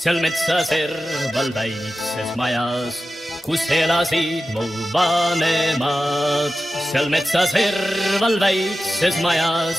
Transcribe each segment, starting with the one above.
seal metsa serval väikses majas, kus elasid mu vanemad. seal metsa serval väikses majas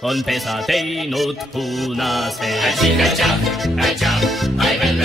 on pesa teinud punase. ätša, ätša, ai veel,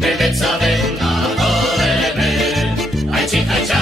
me metsavennad oleme. ätši, ätša,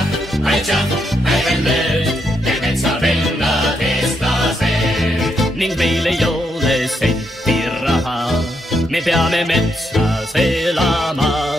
ai veel, me metsavennad eestlased. ning meil ei ole senti raha, me peame metsas elama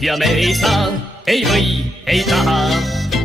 ja me ei saa, ei või, ei taha,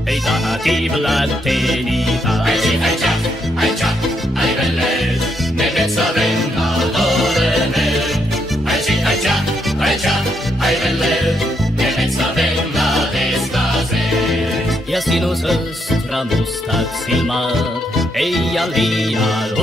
ei taha kiblat teenida. ätši, ätša, ätša, ai veel veel, me metsavennad oleme. ätši, ätša, ätša, ai veel veel, me metsavennad eestlased. ja sinu sõstra mustad silmad ei all iial unune,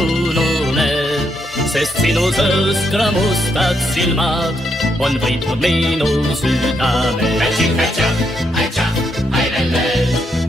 sest sinu sõstra mustad silmad on võitnud minu südame.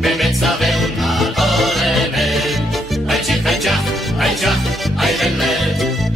me metsavennad oleme.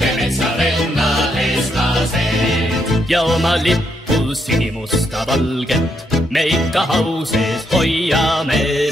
me metsavennad eestlased. ja oma lippu sinimusta valget me ikka au sees hoiame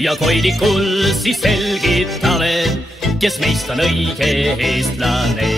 ja koidikul siis selgitame, kes meist on õige eestlane.